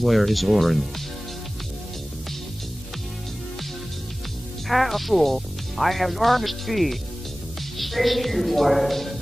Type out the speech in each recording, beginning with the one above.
Where is Orin? Ha a fool. I have enormous fee. Space deployed.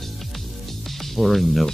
Orin no.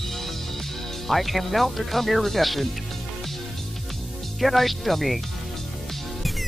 I can now become iridescent. Get iced dummy.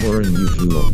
Orin you fool.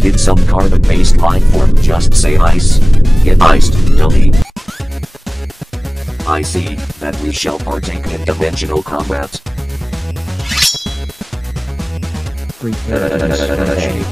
Did some carbon-based life form just say ice? Get iced, dummy. I see that we shall partake in dimensional combat. Prepare.